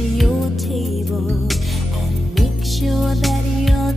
your table and make sure that you're